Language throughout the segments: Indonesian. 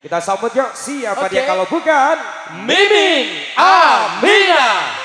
Kita sambut yuk, siapa okay. dia kalau bukan? Miming Amina.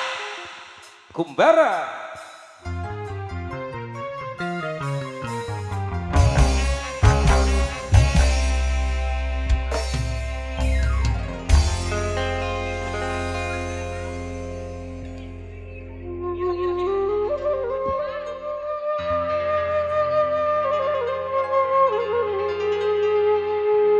Kumbara.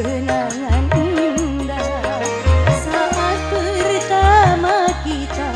kenangan indah saat pertama kita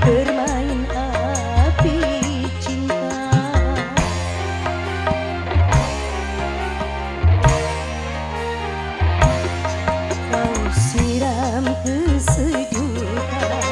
bermain api cinta. Kau siram kesejukan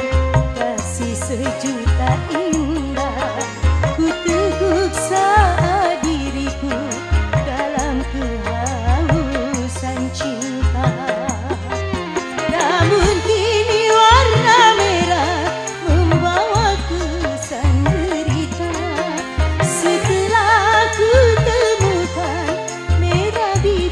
kasih sejuta ini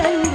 கல்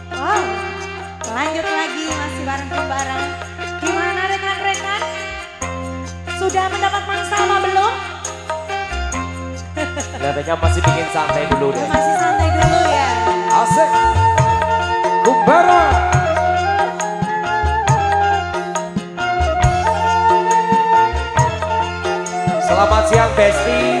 Besti.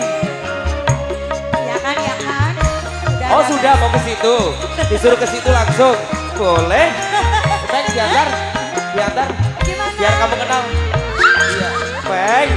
Ya kan, ya kan. Sudah, oh, sudah mau ke situ. Disuruh ke situ langsung. Boleh. Kita diantar, diantar. Gimana? Biar kamu kenal. Iya. Baik.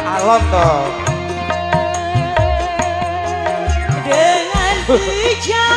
Alon toh. Dengan bijak.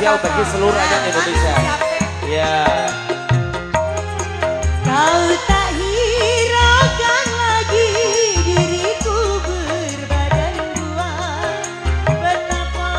spesial bagi seluruh iya, rakyat Indonesia. Ya. Kau tak hiraukan lagi diriku berbadan dua Betapa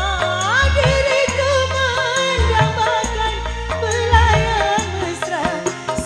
diriku mendambakan pelayan mesra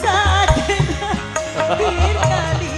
Saat dengar kali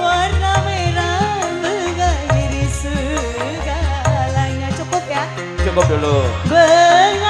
warna merah mengairi segalanya Cukup ya? Cukup dulu Beng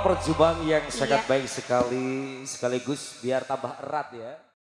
perjumpaan yang sangat iya. baik sekali, sekaligus biar tambah erat ya.